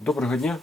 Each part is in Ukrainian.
Доброго дня.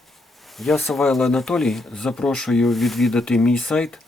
Я Савайло Анатолій. Запрошую відвідати мій сайт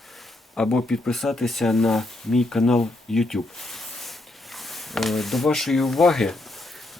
або підписатися на мій канал YouTube. Е, До вашої уваги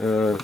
е,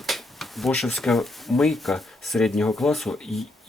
бошевська мийка середнього класу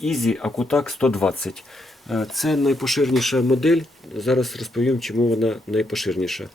Easy Акутак 120. Е, Це найпоширніша модель. Зараз розповім, чому вона найпоширніша.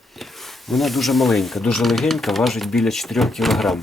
Вона дуже маленька, дуже легенька, важить біля 4 кг.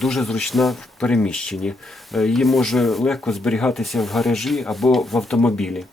Дуже зручна в переміщенні. Е, Її може легко зберігатися в гаражі або в автомобілі.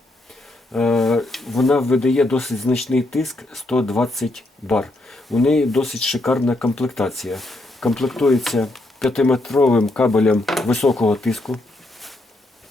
Е, Вона видає досить значний тиск 120 бар. У неї досить шикарна комплектація. Комплектується 5-метровим кабелем високого тиску,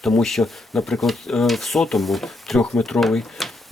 тому що, наприклад, е, в сотому трьохметровий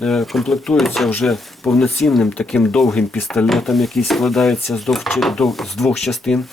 е, комплектується вже повноцінним таким довгим пістолетом, який складається з двох частин.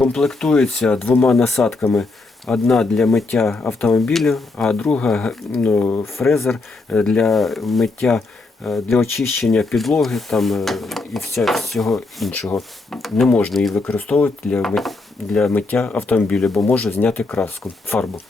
Комплектується двома насадками. Одна для миття автомобілів, а друга ну, фрезер е, для миття е, для очищення підлоги там, е, і вся, всього іншого. Не можна її використовувати для, для миття автомобіля, бо може зняти краску, фарбу.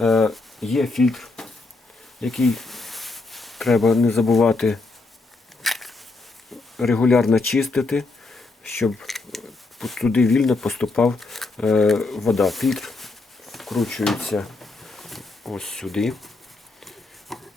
Е, є фільтр, який треба не забувати регулярно чистити, щоб туди вільно поступав е, вода. Фільтр вкручується ось сюди.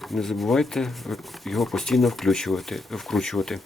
Не забувайте його постійно включувати, вкручувати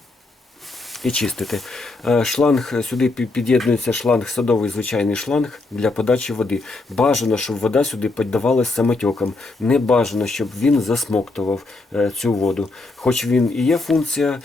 і чистити. Е, Шланг е, сюди під'єднується шланг, садовий звичайний шланг для подачі води. Бажано, щоб вода сюди піддавалась самотеком. Не бажано, щоб він засмоктував е, цю воду. Хоч він і є функція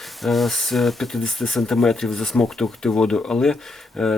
з 50 см засмоктувати воду, але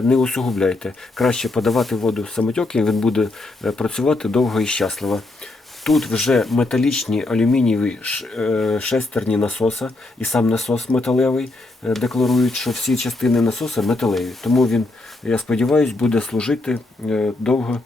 не усугубляйте. Краще подавати воду самотеком, він буде працювати довго і щасливо. Тут вже металічні алюмінієві е, шестерні насоса і сам насос металевий е, декларують, що всі частини насоса металеві. Тому він, я сподіваюся, буде служити е, довго,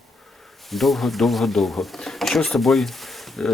довго, довго, довго. Що з собою,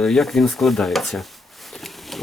як він складається?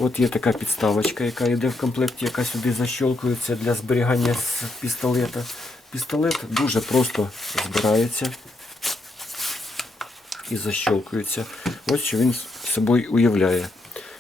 От є така підставочка, яка йде в комплекті, яка сюди защолкується для зберігання з пістолета. Пістолет дуже просто збирається і защелкується. Ось що він собою уявляє.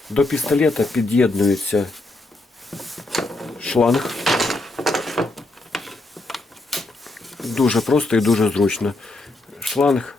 До пістолета під'єднується шланг. Дуже просто і дуже зручно. Шланг,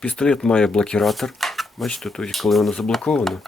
пістолет має блокіратор. Бачите, тут, коли воно заблоковано,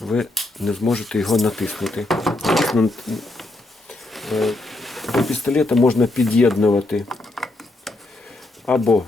ви не зможете його натиснути. Натиснути, е, До пістолета можна під'єднувати або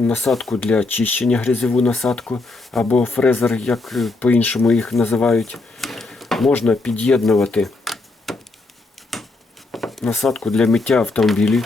насадку для очищення грязеву насадку, або фрезер, як е, по-іншому їх називають. Можна під'єднувати насадку для миття автомобілів,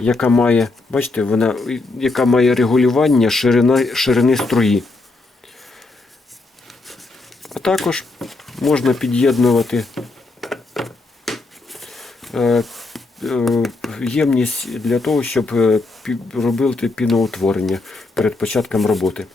яка має, бачите, вона, яка має регулювання ширина, ширини струї. А також можна під'єднувати е, е, ємність для того, щоб е, робити піноутворення перед початком роботи.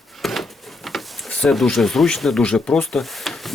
Все дуже зручно, дуже просто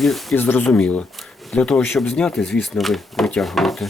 і, і зрозуміло. Для того, щоб зняти, звісно, ви витягуєте.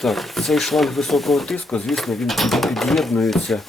Так, цей шланг високого тиску, звісно, він під'єднується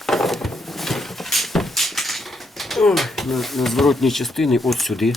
на, на зворотній частині от сюди.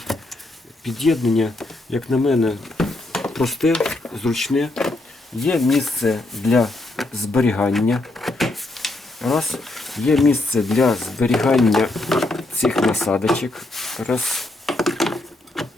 Під'єднання, як на мене, просте, зручне. Є місце для зберігання. Раз. Є місце для зберігання цих насадочок. Раз.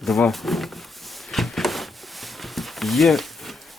Два. Є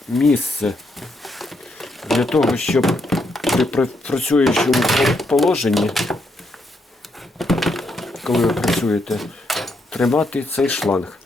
місце для того, щоб при працюючому положенні, коли ви працюєте, тримати цей шланг.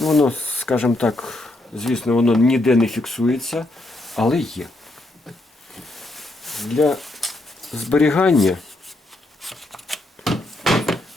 Воно, скажімо так, звісно, воно ніде не фіксується, але є. Для зберігання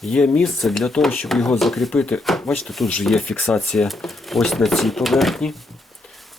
є місце для того, щоб його закріпити. Бачите, тут же є фіксація ось на цій поверхні.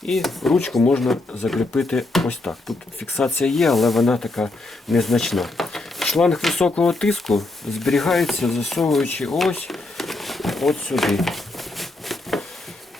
І ручку можна закріпити ось так. Тут фіксація є, але вона така незначна. Шланг високого тиску зберігається, засовуючи ось, от сюди.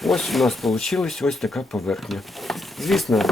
Ось у нас вийшла ось така поверхня. Звісно,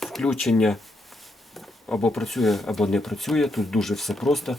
включення або працює, або не працює. Тут дуже все просто.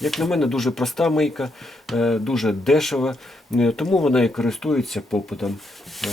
Як на мене, дуже проста мийка, е, дуже дешева, е, тому вона і користується попитом. Е,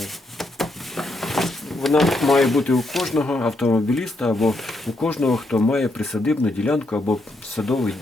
Вона має бути у кожного автомобіліста або у кожного, хто має присадибну ділянку або садовий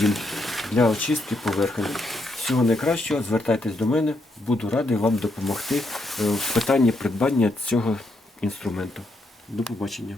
дім для очистки поверхень. Всього найкращого, звертайтесь до мене, буду радий вам допомогти е, в питанні придбання цього інструменту. До побачення.